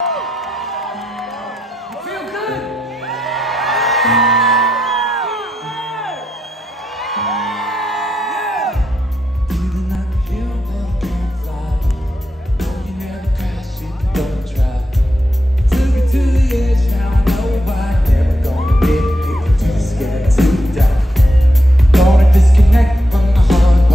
Feel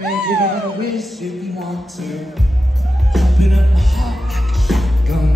make it the wish if you want to. Open up my heart like a shotgun.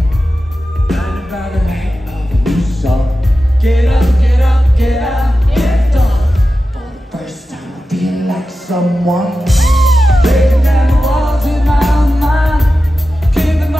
Blinded by the light of a new song. Get up, get up, get up, get done. For the first time, I feel like someone. Breaking down the walls in my mind. Giving.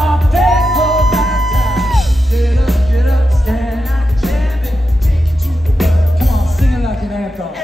Get up, get up, stand a champion. Take it to the. Come on, sing it like an anthem.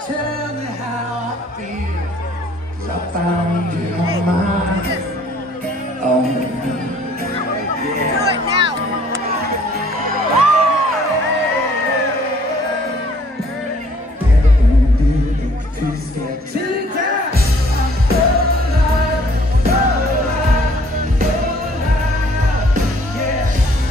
Tell me how I feel. 'cause I found you on my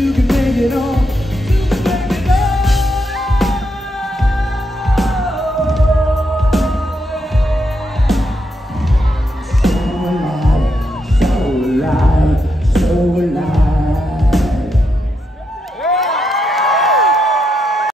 You can make it on.